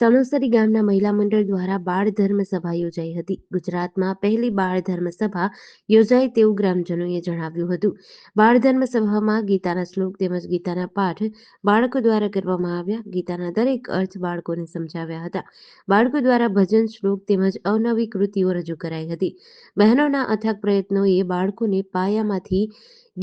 સણોસરી ગામના મહિલા મંડળ દ્વારા બાળ ધર્મ સભા યોજાઈ હતી. ગુજરાતમાં પહેલી બાળ ધર્મ સભા યોજાઈ તેવું ગ્રામજનોએ જણાવ્યું હતું. બાળ ધર્મ સભામાં ગીતાના શ્લોક તેમજ ગીતાના પાઠ બાળકો દ્વારા કરવામાં આવ્યા. ગીતાના દરેક અર્થ બાળકોને સમજાવ્યા હતા. બાળકો દ્વારા ભજન શ્લોક તેમજ અવનવી કૃતિઓ રજૂ કરાઈ હતી. બહેનોના અથાગ પ્રયત્નોએ બાળકોને પાયામાંથી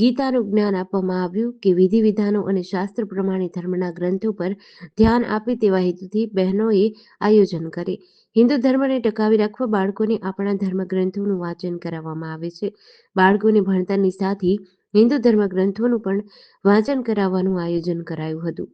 ગીતાનું જ્ઞાન આપવામાં આવ્યું કે વિધિ વિધાનો અને શાસ્ત્ર પ્રમાણે ધર્મના ગ્રંથો પર ધ્યાન આપે તેવા હેતુથી બહેનોએ આયોજન કરે હિન્દુ ધર્મને ટકાવી રાખવા બાળકોને આપણા ધર્મગ્રંથોનું વાંચન કરાવવામાં આવે છે. બાળકોને ભણતરની સાથે હિન્દુ ધર્મગ્રંથોનું પણ વાંચન કરાવવાનું આયોજન કરાયું હતું.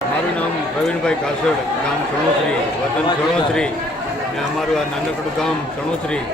મારું નામ પ્રવીણભાઈ કાસડ ગામ સણોસરી વતન સણોસરી અને અમારું આ નાનકડું ગામ સણોસરી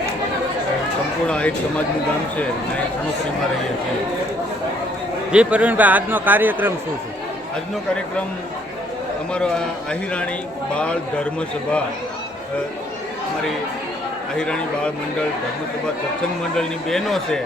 સંપૂર્ણ એક સમાજનું ગામ છે અને સણોસરીમાં રહીએ છીએ. જી પ્રવીણભાઈ આજનો કાર્યક્રમ શું છે? આજનો કાર્યક્રમ અમારો આ આહિરાણી બાળ ધર્મસભા અમારી આહિરાણી બાળ મંડળ ધર્મસભા સત્સંગ મંડળની બહેનો છે,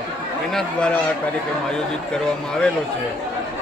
એના દ્વારા આ કાર્યક્રમ આયોજિત કરવામાં આવેલો છે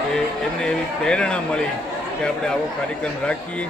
કે એમને એવી પ્રેરણા મળી કે આપણે આવો કાર્યક્રમ રાખીએ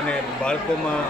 અને બાળકોમાં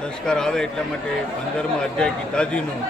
સંસ્કાર આવે એટલા માટે પંદરમા અધ્યાય ગીતાજીનું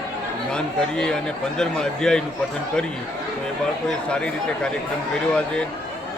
ગાન કરીએ અને પંદરમા અધ્યાયનું પઠન કરીએ. તો એ બાળકોએ સારી રીતે કાર્યક્રમ કર્યો આજે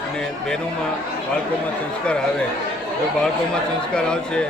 અને બહેનોમાં બાળકોમાં સંસ્કાર આવે. જો બાળકોમાં સંસ્કાર આવશે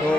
તો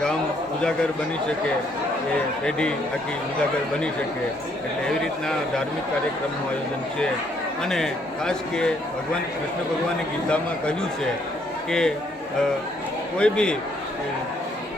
ગામ ઉજાગર બની શકે, એ પેઢી આખી ઉજાગર બની શકે. એટલે એવી રીતના ધાર્મિક કાર્યક્રમનું આયોજન છે. અને ખાસ કે ભગવાન, કૃષ્ણ ભગવાને ગીતામાં કહ્યું છે કે કોઈ બી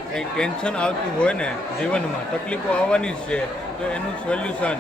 કંઈ ટેન્શન આવતું હોય ને જીવનમાં, તકલીફો આવવાની જ છે, તો એનું સોલ્યુશન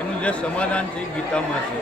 એનું જે સમાધાન છે એ ગીતામાં છે.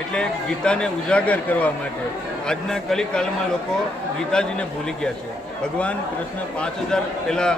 એટલે ગીતાને ઉજાગર કરવા માટે આજના કલિકાલમાં લોકો ગીતાજીને ભૂલી ગયા છે. ભગવાન કૃષ્ણ પાંચ હજાર પહેલાં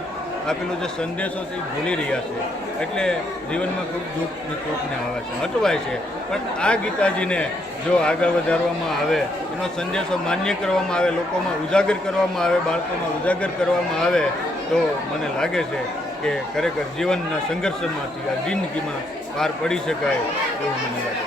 આપેલો જે સંદેશો છે એ ભૂલી રહ્યા છે. એટલે જીવનમાં ખૂબ દુઃખ ને ચૂકને આવે છે, હટવાય છે. પણ આ ગીતાજીને જો આગળ વધારવામાં આવે, એનો સંદેશો માન્ય કરવામાં આવે, લોકોમાં ઉજાગર કરવામાં આવે, બાળકોમાં ઉજાગર કરવામાં આવે, તો મને લાગે છે કે ખરેખર જીવનના સંઘર્ષમાંથી આ જિંદગીમાં પાર પડી શકાય એવું મને લાગે.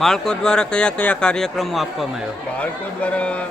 બાળકો દ્વારા કયા કયા કાર્યક્રમો આપવામાં આવ્યા? બાળકો દ્વારા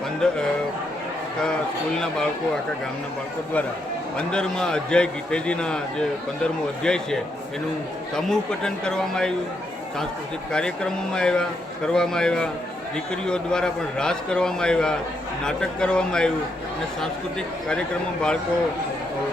પંદર આખા સ્કૂલના બાળકો આખા ગામના બાળકો દ્વારા પંદરમા અધ્યાય ગીતેજીના જે પંદરમો અધ્યાય છે એનું સમૂહ પઠન કરવામાં આવ્યું સાંસ્કૃતિક કાર્યક્રમોમાં આવ્યા કરવામાં આવ્યા દીકરીઓ દ્વારા પણ રાસ કરવામાં આવ્યા, નાટક કરવામાં આવ્યું અને સાંસ્કૃતિક કાર્યક્રમો બાળકો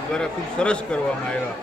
દ્વારા ખૂબ સરસ કરવામાં આવ્યા.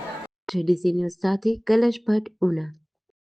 જેડીસી ન્યૂઝ સાથે કૈલાશ ભટ્ટ, ઉના.